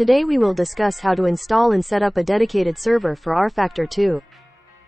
Today we will discuss how to install and set up a dedicated server for rFactor 2.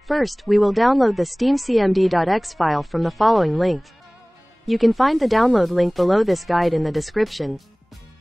First, we will download the steamcmd.x file from the following link. You can find the download link below this guide in the description.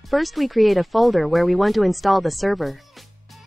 First we create a folder where we want to install the server.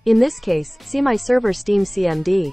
In this case, see my server steamcmd.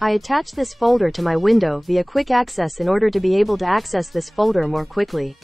I attach this folder to my window via quick access in order to be able to access this folder more quickly.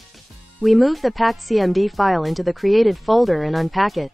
We move the packed CMD file into the created folder and unpack it.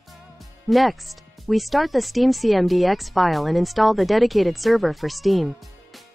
Next, we start the steamcmd.exe file and install the dedicated server for Steam.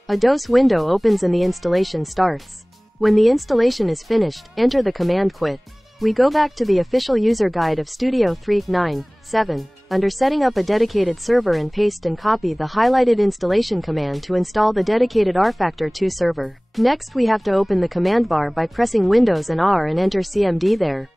A DOS window opens and the installation starts. When the installation is finished, enter the command quit. We go back to the official user guide of Studio 397 under setting up a dedicated server and paste and copy the highlighted installation command to install the dedicated rFactor 2 server. Next we have to open the command bar by pressing Windows and R and enter CMD there.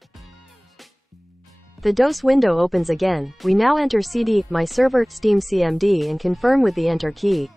The DOS window opens again. We now enter cd, my server, steam cmd and confirm with the enter key.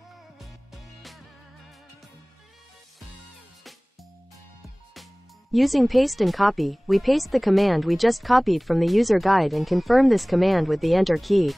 Using paste and copy, we paste the command we just copied from the user guide and confirm this command with the enter key.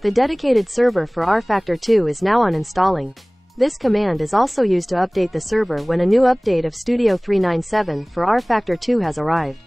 The dedicated server for rFactor 2 is now on installing. This command is also used to update the server when a new update of Studio 397 for rFactor 2 has arrived.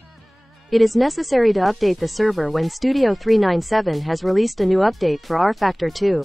It is necessary to update the server when Studio 397 has released a new update for rFactor 2.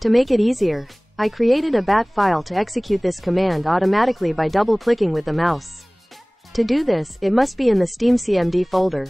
To make it easier, I created a bat file to execute this command automatically by double-clicking with the mouse. To do this, it must be in the steamcmd folder.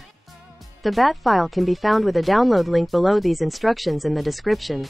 The BAT file can be found with a download link below these instructions in the description.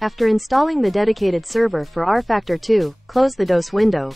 After installing the dedicated server for rFactor 2, close the DOS window.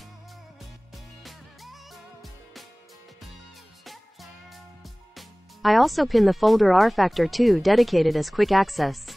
I also pin the folder rFactor 2 dedicated as quick access.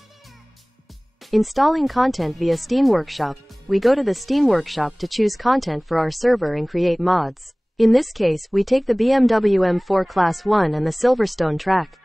Installing content via Steam Workshop we go to the Steam Workshop to choose content for our server and create mods. In this case, we take the BMW M4 Class 1 and the Silverstone track.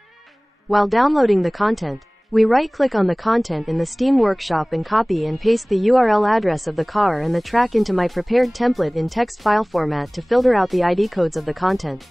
While downloading the content, we right-click on the content in the Steam Workshop and copy and paste the URL address of the car and the track into my prepared template in text file format to filter out the ID codes of the content.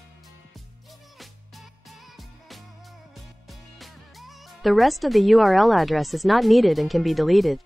The rest of the URL address is not needed and can be deleted.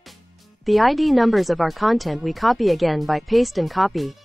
The ID numbers of our content we copy again by paste and copy.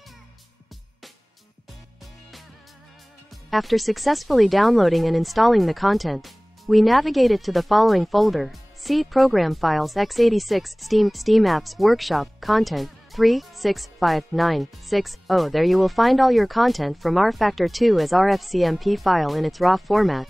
After successfully downloading and installing the content, we navigate it to the following folder. C Program Files x86 Steam Steam Apps Workshop Content 3 6 5 9 6 0 There you will find all your content from rFactor 2 as RFCMP file in its raw format.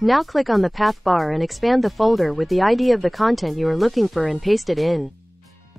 Now click on the path bar and expand the folder with the ID of the content you are looking for and paste it in.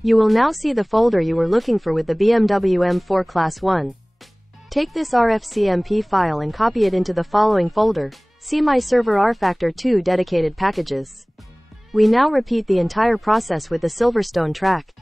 You will now see the folder you were looking for with the BMW M4 Class 1. Take this RFCMP file and copy it into the following folder. See my server rFactor 2 dedicated packages. We now repeat the entire process with the Silverstone track.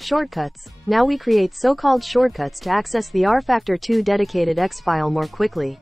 Shortcuts. Now we create so-called shortcuts to access the rFactor 2 dedicated X file more quickly.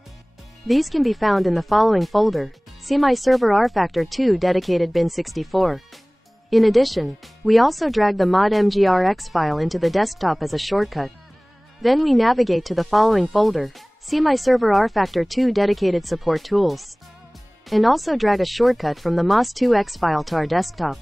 These can be found in the following folder. See my server rFactor 2 dedicated bin 64. In addition, we also drag the mod mgrx file into the desktop as a shortcut. Then we navigate to the following folder. See my server rFactor 2 dedicated support tools. And also drag a shortcut from the MAS2x file to our desktop.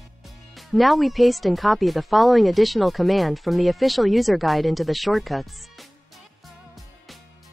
Now we paste and copy the following additional command from the official user guide into the shortcuts.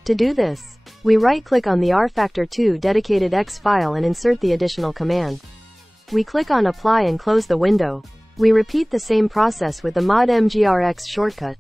To do this, we right-click on the rFactor 2 dedicated X file and insert the additional command. We click on Apply and close the window. We repeat the same process with the mod mgrx shortcut.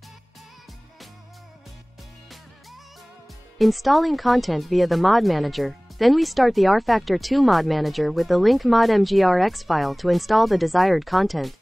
Installing content via the mod manager. Then we start the rFactor 2 mod manager with the link mod mgrx file to install the desired content.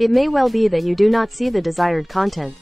It may well be that you do not see the desired content.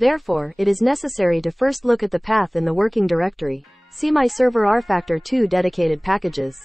Therefore, it is necessary to first look at the path in the working directory. See my server rFactor 2 dedicated packages.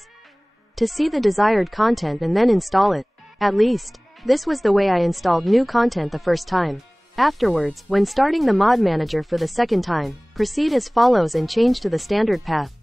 To see the desired content and then install it. At least, this was the way I installed new content the first time. Afterwards, when starting the mod manager for the second time, proceed as follows and change to the standard path.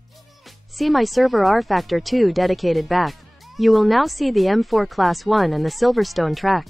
See my server rFactor 2 dedicated back. You will now see the M4 Class 1 and the Silverstone track.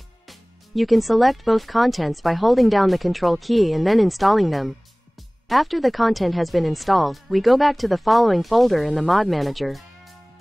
You can select both contents by holding down the control key and then installing them. After the content has been installed, we go back to the following folder in the mod manager.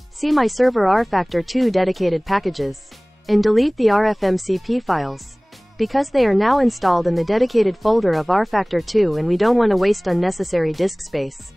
See my server rFactor 2 dedicated packages. And delete the RFCMP files. Because they are now installed in the dedicated folder of rFactor 2 and we don't want to waste unnecessary disk space.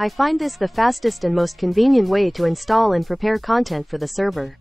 I find this the fastest and most convenient way to install and prepare content for the server.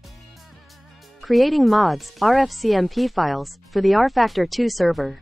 Creating mods, RFCMP files, for the rFactor 2 server.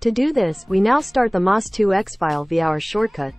To do this, we now start the MAS2X file via our shortcut.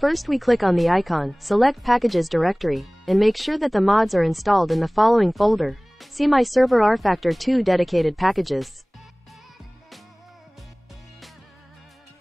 First we click on the icon, select Packages directory, and make sure that the mods are installed in the following folder. See my server rFactor 2 dedicated packages.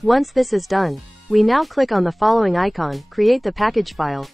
Once this is done, we now click on the following icon, create the package file.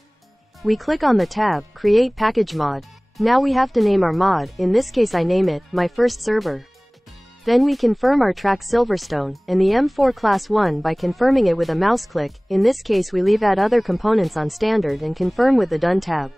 We click on the tab, create package mod. Now we have to name our mod, in this case I name it, my first server. Then we confirm our track Silverstone, and the M4 class 1 by confirming it with a mouse click, in this case we leave add other components on standard and confirm with the done tab.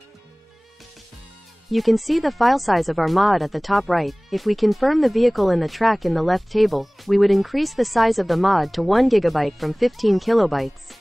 You can see the file size of our mod at the top right. If we confirm the vehicle and the track in the left table, we would increase the size of the mod to 1 GB from 15 kilobytes.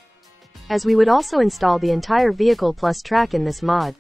As we would also install the entire vehicle plus track in this mod.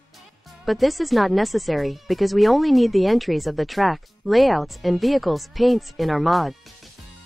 But this is not necessary, because we only need the entries of the track, layouts, and vehicles, paints, in our mod.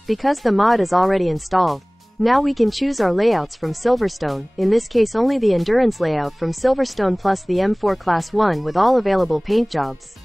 Because the mod is already installed, now we can choose our layouts from Silverstone, in this case only the Endurance layout from Silverstone plus the M4 Class 1 with all available paint jobs.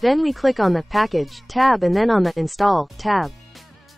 Then we click on the Package tab and then on the Install tab.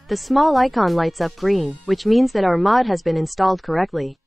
The small icon lights up green, which means that our mod has been installed correctly.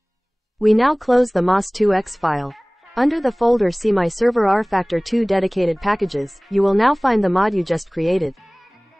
We now close the MAS2X file. Under the folder See My Server rFactor 2 dedicated packages, you will now find the mod you just created.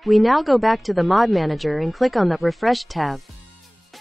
We now go back to the mod manager and click on the refresh tab.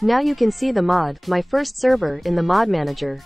Now you can see the mod, my first server, in the mod manager.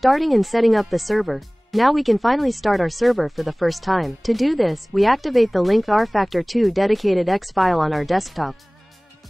Starting and setting up the server. Now we can finally start our server for the first time. To do this, we activate the linked rFactor 2 dedicated X file on our desktop.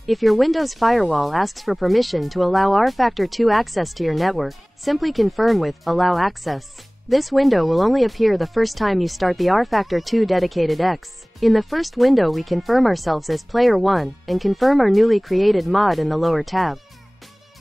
If your Windows firewall asks for permission to allow rFactor 2 access to your network, simply confirm with Allow Access. This window will only appear the first time you start the rFactor 2 dedicated X. In the first window we confirm ourselves as Player 1, and confirm our newly created mod in the lower tab.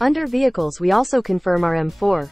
Under Vehicles we also confirm our M4,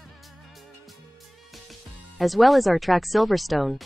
as well as our track Silverstone.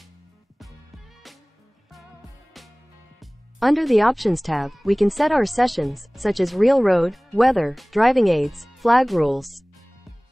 Under the Options tab, we can set our sessions, such as real road, weather, driving aids, flag rules,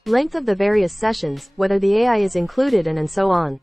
length of the various sessions, whether the AI is included and and so on.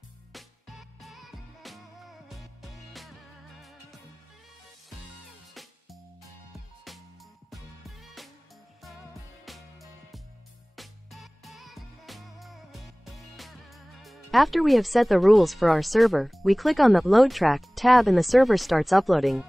After we have set the rules for our server, we click on the Load Track tab and the server starts uploading.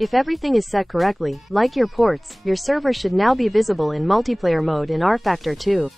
If everything is set correctly, like your ports, your server should now be visible in multiplayer mode in rFactor 2.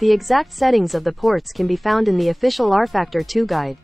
The exact settings of the ports can be found in the official rFactor 2 guide.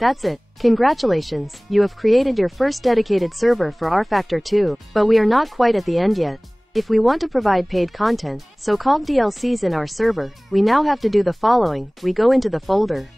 That's it. Congratulations, you have created your first dedicated server for rFactor 2, but we are not quite at the end yet. If we want to provide paid content, so-called DLCs in our server, we now have to do the following. We go into the folder.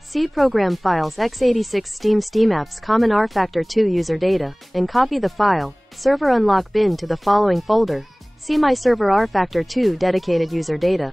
C program files x86 Steam Steam Apps Common rFactor 2 user data, and copy the file, server unlock bin to the following folder. See my server rFactor 2 dedicated user data.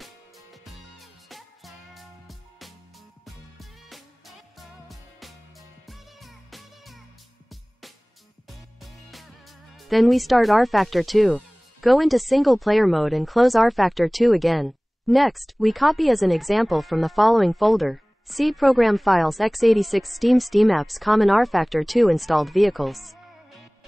Then we start rFactor 2. Go into single player mode and close rFactor 2 again. Next, we copy as an example from the following folder. C program files x86 Steam Steam Apps Common rFactor 2 installed vehicles.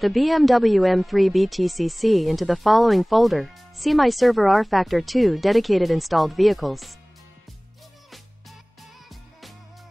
The BMW M3 BTCC into the following folder. See my server rFactor 2 dedicated installed vehicles.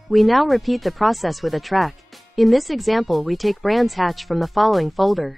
We now repeat the process with a track. In this example we take Brands Hatch from the following folder.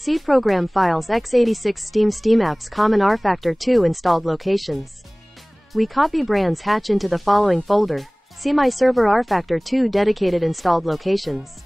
See Program Files x86 Steam Steam Apps Common rFactor 2 installed locations. We copy brands hatch into the following folder. See my server rFactor 2 dedicated installed locations.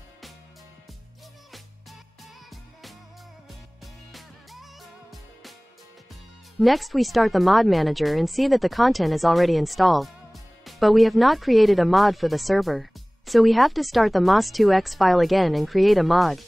Next we start the mod manager and see that the content is already installed. But we have not created a mod for the server. So we have to start the MAS2X file again and create a mod.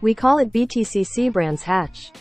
We call it BTCC Brands Hatch.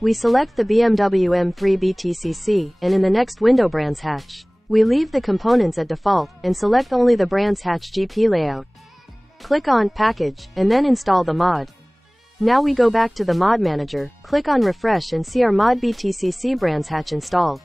We select the BMW M3 BTCC, and in the next window Brands Hatch, we leave the components at default, and select only the Brands Hatch GP layout. Click on Package, and then install the mod. Now we go back to the mod manager, click on refresh and see our mod BTCC Brands Hatch installed.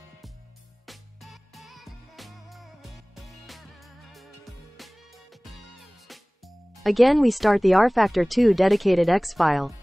Again we start the rFactor 2 dedicated X file.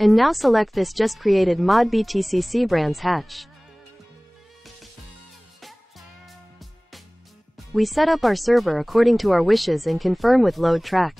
And now select this just created mod BTCC brands hatch. We set up our server according to our wishes and confirm with load track.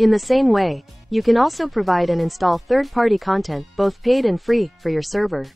In the same way, you can also provide and install third-party content, both paid and free, for your server.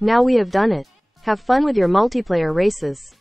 Now we have done it. Have fun with your multiplayer races.